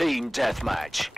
Team deathmatch.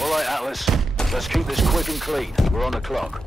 All right, Atlas. Let's keep this quick and clean. We're on the clock.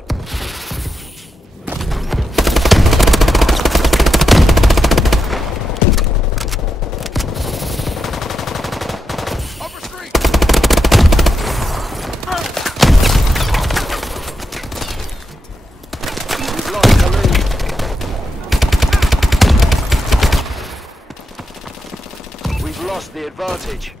The advantage.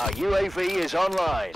Uh, Our UAV is online.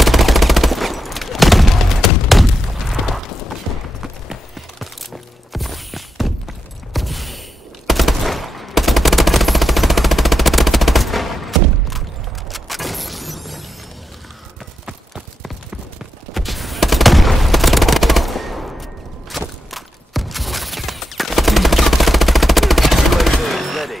UAV is ready.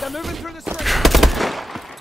They're moving through the street.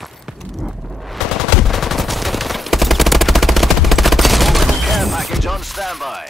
Care package on standby.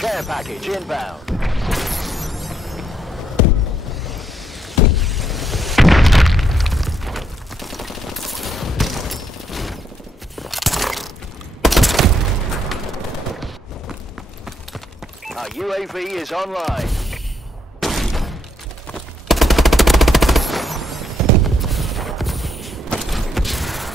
Care package inbound. Our UAV is online.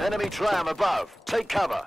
Enemy tram above. Take cover.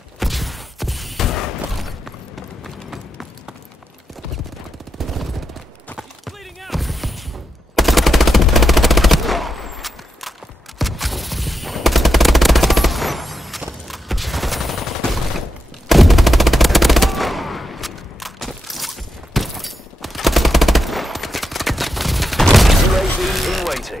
In.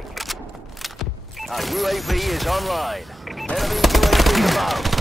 Our UAV is online. Enemy UAV above.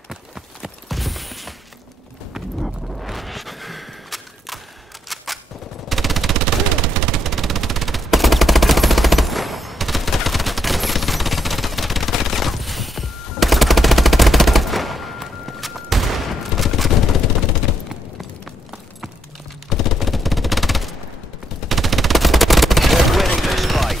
We're winning this fight.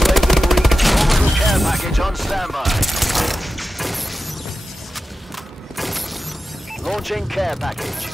UAV recon care package on standby. Launching care package.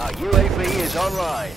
Our UAV is online.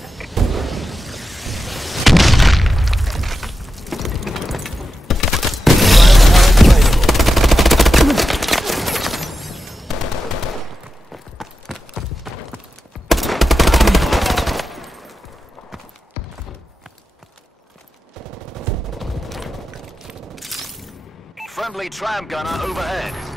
Friendly tram gunner overhead.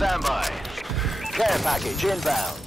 standby. Care package inbound.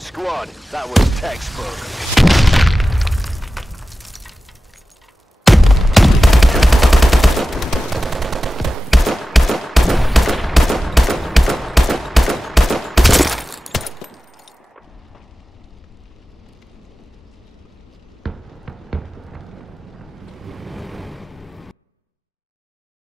Squad, that was textbook.